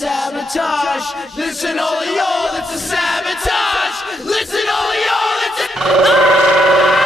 sabotage. Listen, all y'all, it's a sabotage. Listen, all y'all, it's a.